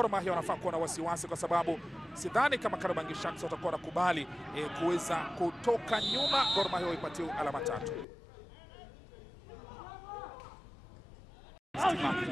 Gor Mahia wanafaa kuwa na wasiwasi kwa sababu sidhani kama Kariobangi Sharks watakuwa wanakubali e, kuweza kutoka nyuma, Gor Mahia waipatie alama tatu.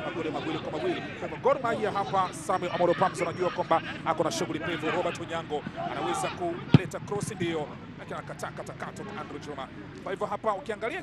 Magoli mawili kwa mawili kwa Gor Mahia hapa. Samuel Amoro Pams anajua kwamba ako na shughuli pevu. Robert Onyango anaweza kuleta cross, ndio lakini anakataa katakato Andrew Juma. Kwa hivyo hapa ukiangalia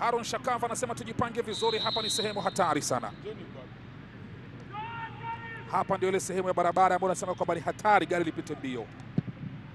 Aaron Shakava anasema tujipange vizuri, hapa ni sehemu hatari sana. Hapa ndio ile sehemu ya barabara ambayo anasema kwamba ni hatari gari lipite mbio.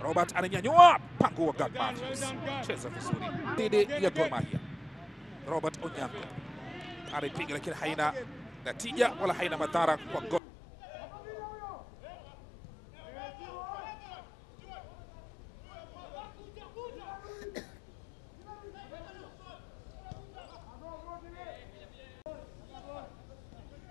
Robert ananyanyua pangu wa Gatmatius, cheza vizuri dhidi ya Gor Mahia. Robert Onyango anaipiga, lakini haina natija wala haina madhara kwa Gor.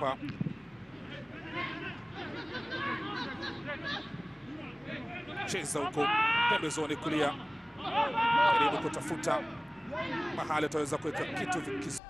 Hapa. Cheza huko pembezoni kulia, jaribu kutafuta mahali ataweza kuweka kitu kis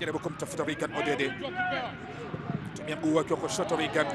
jaribu kumtafuta Regan Odede, tumia mguu wake wa kushoto. Regan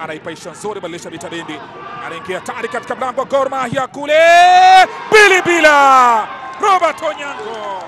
anaipaisha nzuri, badilisha Bitabindi, anaingia tayari katika mlango wa Gor Mahia kule, bili bila. Robert Onyango,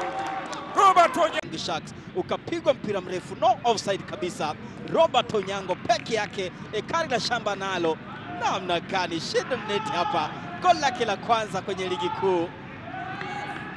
Robert Onyango. Sharks ukapigwa mpira mrefu no offside kabisa. Robert Onyango peke yake ekari la shamba nalo. Namna gani, shida mneti hapa, goli lake la kwanza kwenye ligi kuu.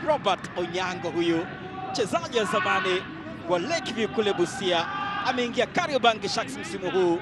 Robert Onyango huyu mchezaji wa zamani wa Lakeview kule Busia, ameingia Kariobangi Sharks msimu huu,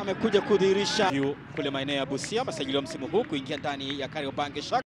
amekuja kudhihirisha kule maeneo ya Busia, amesajiliwa msimu huu kuingia ndani ya Kariobangi Sharks.